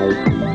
Bye.